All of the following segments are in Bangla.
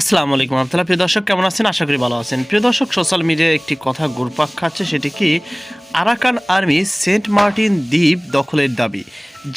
আসসালামু আলাইকুম রহমতুল্লাহ। প্রিয় দর্শক, কেমন আছেন? আশা করি ভালো আছেন। প্রিয় দর্শক, সোশ্যাল মিডিয়ায় একটি কথা ঘুরপাক খাচ্ছে, সেটি কি? আরাকান আর্মি সেন্ট মার্টিন দ্বীপ দখলের দাবি,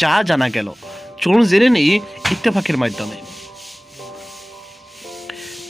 যা জানা গেল। চলুন জেনে নিই ইত্তেফাকের মাধ্যমে।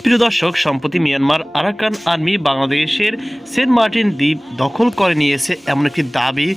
প্রিয় দর্শক, সম্প্রতি মিয়ানমার আরাকান আর্মি বাংলাদেশের সেন্ট মার্টিন দ্বীপ দখল করে নিয়েছে, এমন একটি দাবি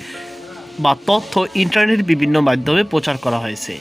বা তথ্য ইন্টারনেট বিভিন্ন মাধ্যমে প্রচার করা হয়েছে।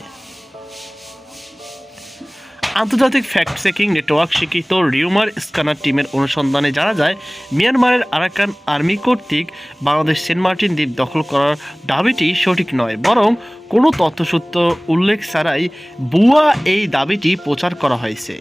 আন্তর্জাতিক ফ্যাক্ট চেকিং নেটওয়ার্ক স্বীকৃত রিউমার স্ক্যানার টিমের অনুসন্ধানে জানা যায়, মিয়ানমারের আরাকান আর্মি কর্তৃক বাংলাদেশ সেন্ট মার্টিন দ্বীপ দখল করার দাবিটি সঠিক নয়, বরং কোনো তথ্যসূত্র উল্লেখ ছাড়াই বুয়া এই দাবিটি প্রচার করা হয়েছে।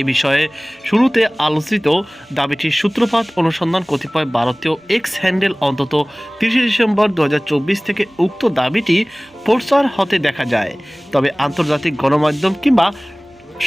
এ বিষয়ে শুরুতে আলোচিত দাবিটির সূত্রপাত অনুসন্ধান কতিপয় ভারতীয় এক্স হ্যান্ডেল অন্তত তিরিশে ডিসেম্বর দু হাজার চব্বিশ থেকে উক্ত দাবিটি প্রচার হতে দেখা যায়। তবে আন্তর্জাতিক গণমাধ্যম কিংবা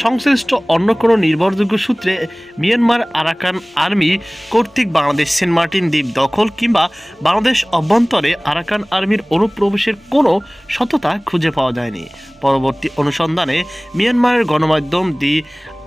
সংশ্লিষ্ট অন্য কোনো নির্ভরযোগ্য সূত্রে মিয়ানমার আরাকান আর্মি কর্তৃক বাংলাদেশ সেন্ট মার্টিন দ্বীপ দখল কিংবা বাংলাদেশ অভ্যন্তরে আরাকান আর্মির অনুপ্রবেশের কোনো সততা খুঁজে পাওয়া যায়নি। পরবর্তী অনুসন্ধানে মিয়ানমারের গণমাধ্যম দি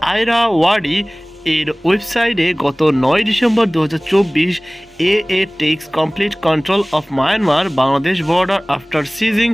আয়রা ওয়ার্ডি এর ওয়েবসাইটে গত নয় ডিসেম্বর দু হাজার চব্বিশ A A takes complete control of Myanmar Bangladesh border after seizing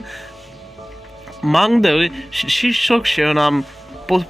Maungdaw শীর্ষক শিরোনাম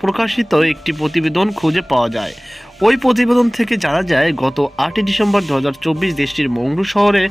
প্রকাশিত একটি প্রতিবেদন খুঁজে পাওয়া যায়। ওই প্রতিবেদন থেকে জানা যায়, গত আটই ডিসেম্বর দু হাজার চব্বিশ দেশটির মংডু শহরে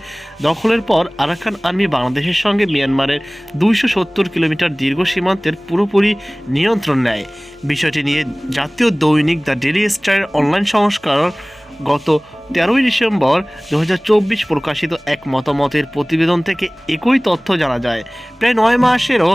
দখলের পর আরাকান আর্মি বাংলাদেশের সঙ্গে মিয়ানমারের দুইশো সত্তর কিলোমিটার দীর্ঘ সীমান্তের পুরোপুরি নিয়ন্ত্রণ নেয়। বিষয়টি নিয়ে জাতীয় দৈনিক দ্য ডেলি স্টারের অনলাইন সংস্কার গত তেরোই ডিসেম্বর দু হাজার চব্বিশ প্রকাশিত এক মতামতের প্রতিবেদন থেকে একই তথ্য জানা যায়। প্রায় নয় মাসেরও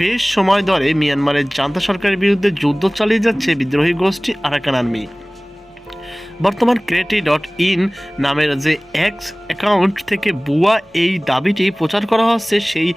বেশ সময় ধরে মিয়ানমারের জান্তা সরকারের বিরুদ্ধে যুদ্ধ চালিয়ে যাচ্ছে বিদ্রোহী গোষ্ঠী আরাকান আর্মি। বর্তমান ক্রেটি ডট ইন নামের যে এক্স অ্যাকাউন্ট থেকে বুয়া এই দাবিটি প্রচার করা হচ্ছে, সেই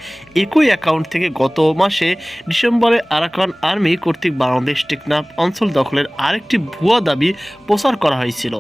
একই অ্যাকাউন্ট থেকে গত মাসে ডিসেম্বরে আরাকান আর্মি কর্তৃক বাংলাদেশ টেকনাফ অঞ্চল দখলের আরেকটি ভুয়া দাবি প্রচার করা হয়েছিল।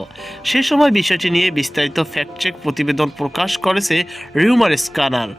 সে সময় বিষয়টি নিয়ে বিস্তারিত ফ্যাক্ট চেক প্রতিবেদন প্রকাশ করেছে রিউমার স্ক্যানার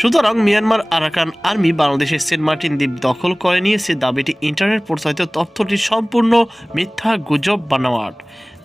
সুতরাং মিয়ানমার আরাকান আর্মি বাংলাদেশের সেন্ট মার্টিন দ্বীপ দখল করে নিয়েছে। দাবিটি ইন্টারনেট প্রচারিত তথ্যটি সম্পূর্ণ মিথ্যা গুজব বানাওয়াট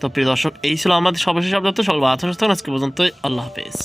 তো প্রিয় দর্শক এই ছিল আমাদের সর্বশেষ আপডেট সর্ব আঠারো আজকে পর্যন্ত আল্লাহ হাফেজ।